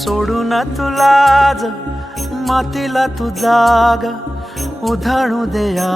सोडू ना तुलाज मातीला तू जाग उधाणू दया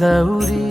जवरी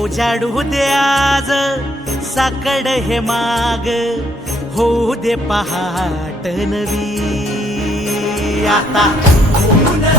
उजाडू दे आज साकड हे माग होऊ दे पहाट नवी. आता मोठी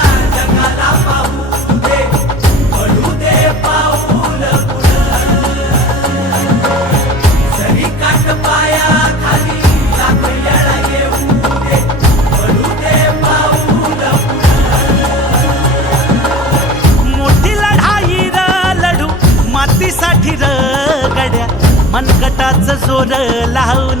मनगटाच जोर लावून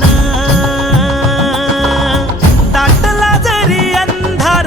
दाटला जरी अंधार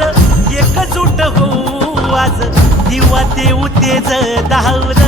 एकजूट होऊ आज. दिवा ते उतेज धावर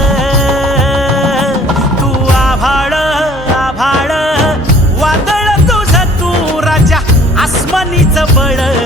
तू आभाळ आभाळ. वादळ तुझ तू राजा. आसमानीच बळ.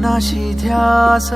मनाशी ध्यास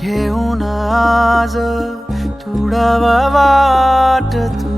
घेऊन आज तुडवा वाट तू.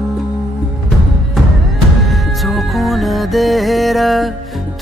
झोकून देर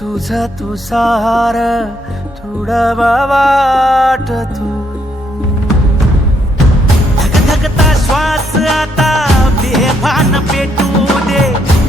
तुझ तुसार तुडावा तुडवा वाट तू. धगधगता श्वास आता बेभान पेटू दे.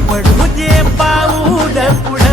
पडू दे पाऊल पुढे.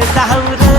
तेज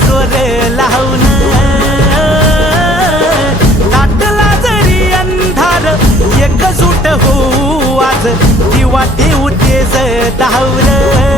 चोरे लावून दाटला जरी अंधार एकजूट होऊ आज. दिवा ठेवू तेज धावलं.